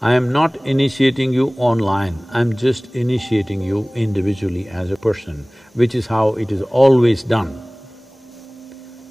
I am not initiating you online, I'm just initiating you individually as a person, which is how it is always done.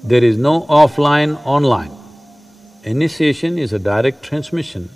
There is no offline, online. Initiation is a direct transmission,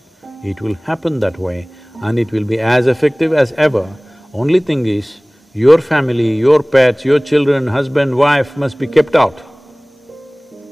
it will happen that way and it will be as effective as ever. Only thing is, your family, your pets, your children, husband, wife must be kept out.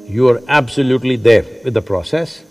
You are absolutely there with the process,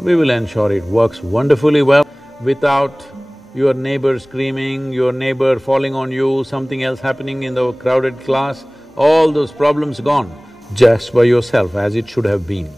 we will ensure it works wonderfully well without your neighbor screaming, your neighbor falling on you, something else happening in the crowded class, all those problems gone just by yourself as it should have been.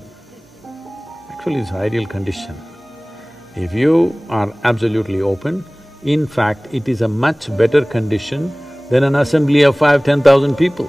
Actually, it's ideal condition. If you are absolutely open, in fact, it is a much better condition than an assembly of five, ten thousand people.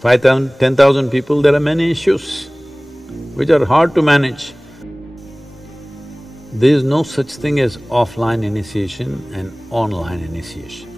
Five ten thousand people, there are many issues which are hard to manage. There is no such thing as offline initiation and online initiation.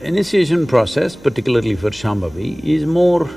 Initiation process, particularly for Shambhavi, is more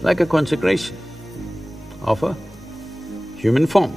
like a consecration of a human form.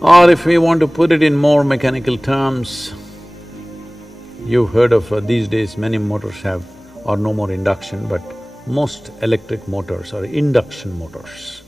Or if we want to put it in more mechanical terms, you've heard of uh, these days many motors have or no more induction, but most electric motors are induction motors.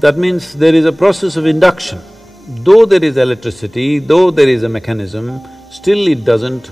That means there is a process of induction. Though there is electricity, though there is a mechanism, still it doesn't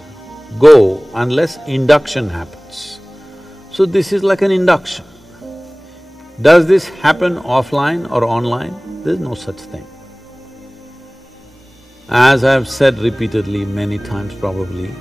go unless induction happens. So this is like an induction. Does this happen offline or online? There's no such thing. As I've said repeatedly many times probably,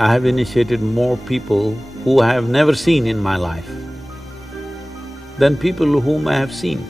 I have initiated more people who I have never seen in my life than people whom I have seen.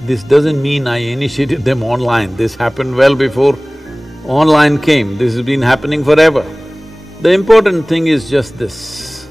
This doesn't mean I initiated them online, this happened well before online came, this has been happening forever. The important thing is just this.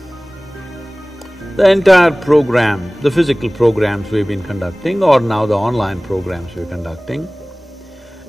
The entire program, the physical programs we've been conducting or now the online programs we're conducting,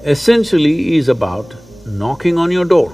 essentially is about knocking on your door.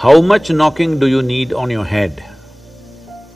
How much knocking do you need on your head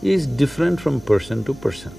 is different from person to person.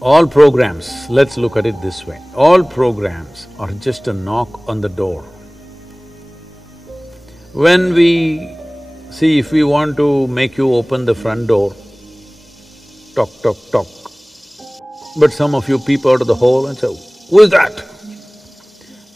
All programs, let's look at it this way, all programs are just a knock on the door. When we… see, if we want to make you open the front door, talk, talk, talk. but some of you peep out of the hole and say, who is that?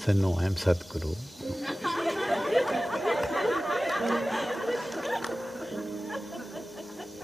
Say, no, I'm Sadhguru.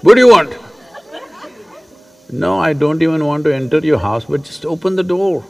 What do you want? No, I don't even want to enter your house, but just open the door.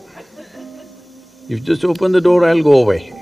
If you just open the door, I'll go away.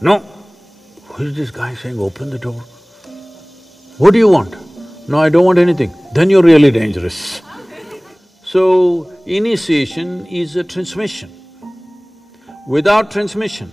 No. Who is this guy saying, open the door? What do you want? No, I don't want anything. Then you're really dangerous. So, initiation is a transmission. Without transmission,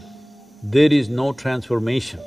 there is no transformation.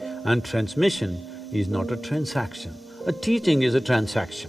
And transmission is not a transaction. A teaching is a transaction.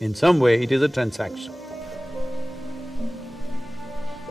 In some way, it is a transaction.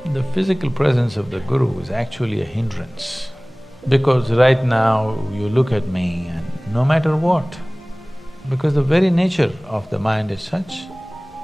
The physical presence of the Guru is actually a hindrance. Because right now, you look at me and no matter what, because the very nature of the mind is such,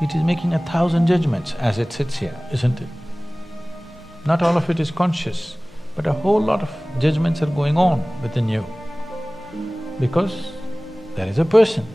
it is making a thousand judgments as it sits here, isn't it? Not all of it is conscious, but a whole lot of judgments are going on within you. Because there is a person.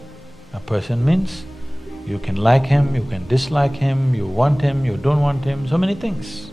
A person means you can like him, you can dislike him, you want him, you don't want him, so many things.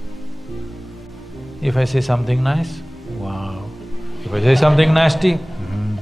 If I say something nice, wow. If I say something nasty, mm.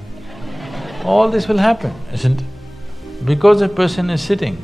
all this will happen, isn't it? Because a person is sitting,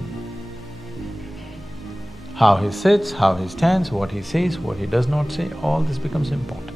how he sits, how he stands, what he says, what he does not say, all this becomes important.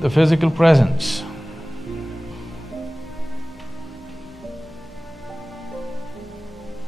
The physical presence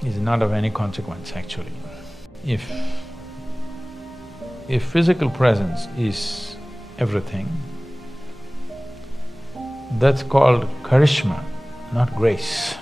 is not of any consequence actually. If… if physical presence is everything, that's called charisma, not grace.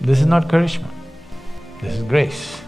This is not charisma, this is grace.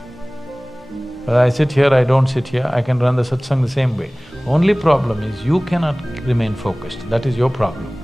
But I sit here, I don't sit here, I can run the satsang the same way. Only problem is you cannot remain focused, that is your problem.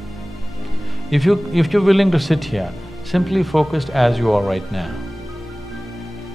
If you… if you're willing to sit here, simply focused as you are right now.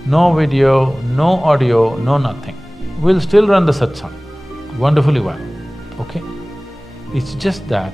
No video, no audio, no nothing. We'll still run the satsang wonderfully well, okay? It's just that…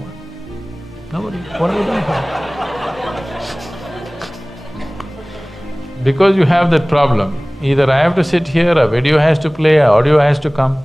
What? Nobody… what are you doing Because you have that problem, either I have to sit here, a video has to play, a audio has to come.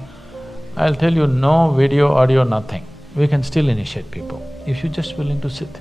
I'll tell you, no video, audio, nothing. We can still initiate people if you're just willing to sit.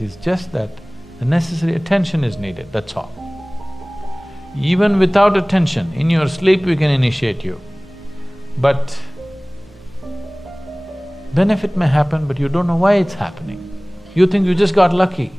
It is just that the necessary attention is needed, that's all. Even without attention, in your sleep we can initiate you. But benefit may happen, but you don't know why it's happening. You think you just got lucky.